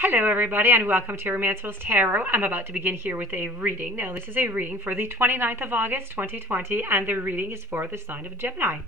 Hello, everybody, and welcome to Romancefull's Tarot. I'm about to begin here with a reading. Now, this is a reading for the 29th of August, 2020, and the reading is for the sign of Gemini.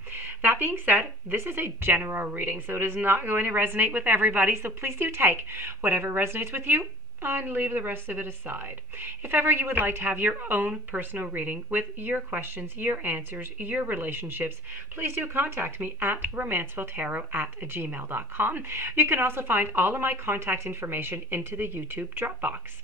That being said, this is a general reading, so it is not going to resonate with everybody, so please do take whatever resonates with you and leave the rest of it aside. If ever you would like to have your own personal reading with your questions, your answers, your relationships, please do contact me at romancefulltarot at gmail.com. You can also find all of my contact information into the YouTube Dropbox.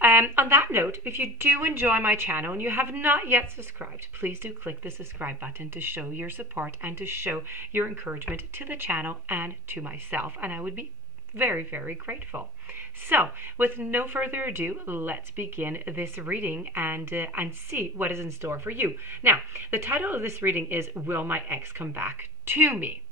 Um, on that note, if you do enjoy my channel and you have not yet subscribed, please do click the subscribe button to show your support and to show your encouragement to the channel and to myself. And I would be very, very grateful. So, with no further ado, let's begin this reading and uh, and see what is in store for you. Now, the title of this reading is Will My Ex Come Back to Me?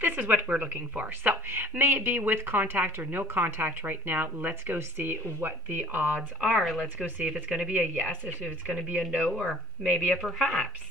This is what we're looking for. So, may it be with contact or no contact right now. Let's go see what the odds are. Let's go see if it's going to be a yes, if it's going to be a no, or maybe a perhaps.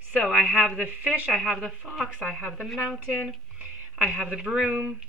So, I have the fish, I have the fox, I have the mountain, I have the broom,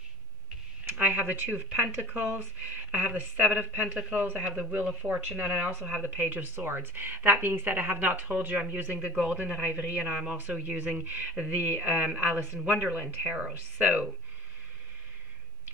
I have the Two of Pentacles, I have the Seven of Pentacles, I have the Wheel of Fortune, and I also have the Page of Swords. That being said, I have not told you I'm using the Gilded Reverie and I'm also using the um, Alice in Wonderland Tarot. So,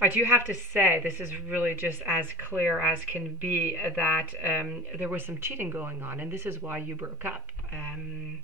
I do have to say, this is really just as clear as can be that um, there was some cheating going on, and this is why you broke up. Um,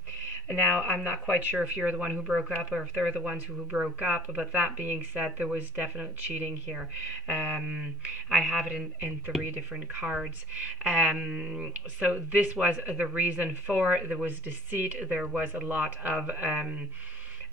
now, I'm not quite sure if you're the one who broke up or if they're the ones who broke up, but that being said, there was definite cheating here. Um, I have it in, in three different cards. Um, so, this was the reason for there was deceit, there was a lot of. Um,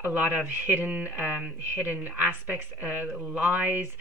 a lot of hidden um, hidden aspects, uh, lies.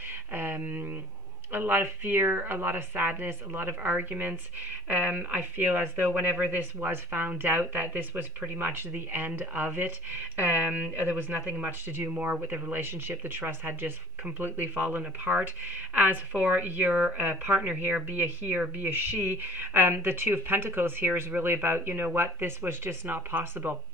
A lot of fear, a lot of sadness, a lot of arguments. Um, I feel as though whenever this was found out, that this was pretty much the end of it. Um, there was nothing much to do more with the relationship. The trust had just completely fallen apart. As for your uh, partner here, be a he or be a she, um, the Two of Pentacles here is really about, you know what, this was just not possible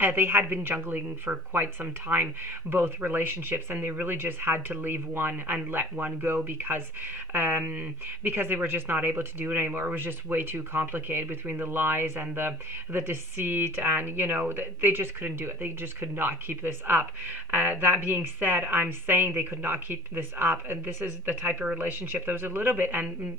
uh, they had been jungling for quite some time, both relationships, and they really just had to leave one and let one go because um, because they were just not able to do it anymore. It was just way too complicated between the lies and the the deceit, and you know they just couldn't do it. They just could not keep this up. Uh, that being said, I'm saying they could not keep this up, and this is the type of relationship that was a little bit and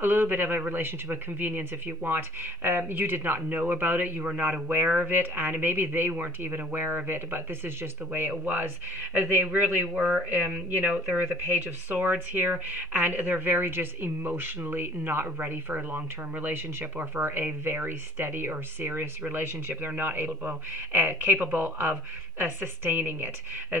a little bit of a relationship of convenience, if you want. Um, you did not know about it, you were not aware of it, and maybe they weren't even aware of it, but this is just the way it was. Uh, they really were, um, you know, they're the Page of Swords here, and they're very just emotionally not ready for a long term relationship or for a very steady or serious relationship. They're not able, uh, capable of uh, sustaining it. Uh,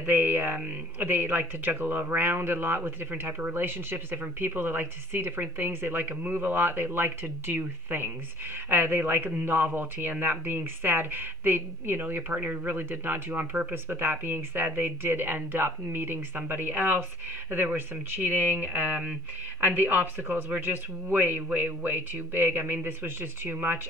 they um, they like to juggle around a lot with different type of relationships, different people. They like to see different things. They like to move a lot. They like to do things. Uh, they like novelty. And that being said, they you know your partner really did not do on purpose. But that being said, they did end up meeting somebody else. There was some cheating, um, and the obstacles were just way way way too big. I mean, this was just too much,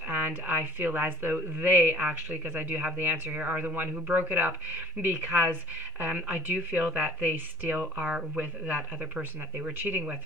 and I feel as though they actually, because I do have the answer here, are the one who broke it up because um, I do feel that they still are with that other person that they were cheating with.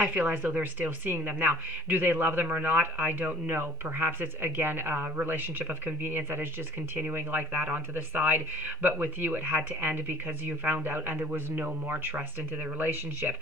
I feel as though they're still seeing them. Now, do they love them or not? I don't know. Perhaps it's again a relationship of convenience that is just continuing like that onto the side. But with you, it had to end because you found out and there was no more trust into the relationship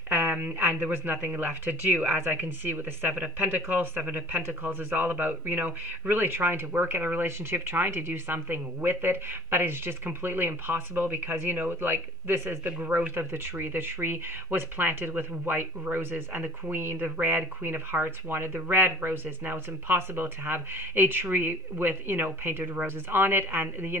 um, and there was nothing left to do. As I can see with the Seven of Pentacles, Seven of Pentacles is all about, you know, really trying to work at a relationship, trying to do something with it, but it's just completely impossible because, you know, like this is the growth of the tree. The tree was planted with white roses, and the queen, the red queen of hearts, wanted the red roses. Now it's impossible to have a tree with, you know, painted roses on it. And, you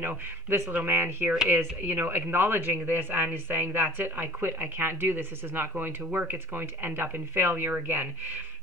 know, this little man here is, you know, acknowledging this and is saying, that's it, I quit, I can't do this, this is not going to work, it's going to end up in failure again.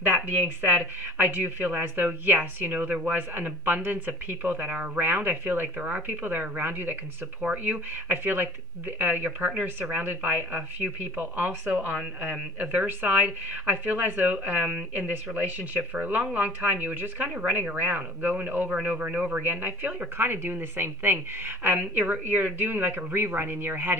That being said, I do feel as though, yes, you know, there was an abundance of people that are around. I feel like there are people that are around you that can support you. I feel like the, uh, your partner is surrounded by a few people also on um, their side. I feel as though um, in this relationship for a long, long time, you were just kind of running around, going over and over and over again. And I feel you're kind of doing the same thing. Um, you're, you're doing like a rerun in your head,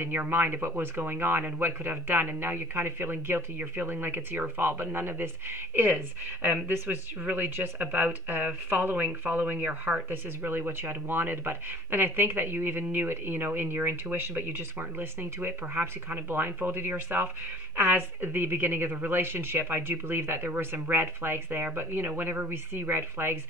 in your mind of what was going on and what could have done. And now you're kind of feeling guilty. You're feeling like it's your fault, but none of this is. Um, this was really just about uh, following following your heart. This is really what you had wanted, but and I think that you even knew it, you know, in your intuition, but you just weren't listening to it. Perhaps you kind of blindfolded yourself as the beginning of the relationship. I do believe that there were some red flags there, but you know, whenever we see red flags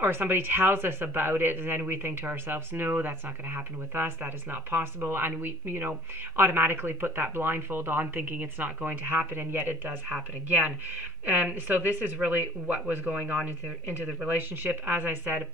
or somebody tells us about it and then we think to ourselves no that's not going to happen with us. That is not possible. And we you know automatically put that blindfold on thinking it's not going to happen and yet it does happen again. And um, so this is really what was going on into into the relationship. As i said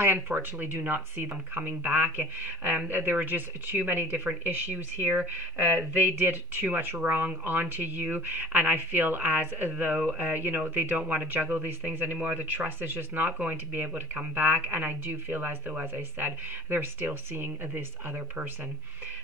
I unfortunately do not see them coming back. Um, there were just too many different issues here. Uh, they did too much wrong onto you, and I feel as though uh, you know they don't want to juggle these things anymore. The trust is just not going to be able to come back, and I do feel as though, as I said, they're still seeing this other person.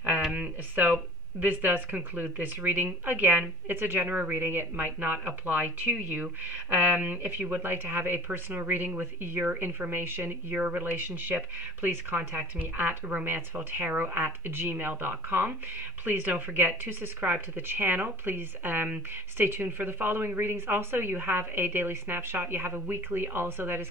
Um, so this does conclude this reading. Again, it's a general reading. It might not apply to you. Um, if you would like to have a personal reading with your information, your relationship, please contact me at romancefulltarot at gmail.com. Please don't forget to subscribe to the channel. Please um, stay tuned for the following readings. Also, you have a daily snapshot. You have a weekly also that is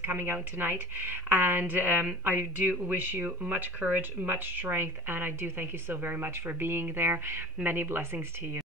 coming out tonight. And um, I do wish you much courage, much strength, and I do thank you so very much for being there. Many blessings to you.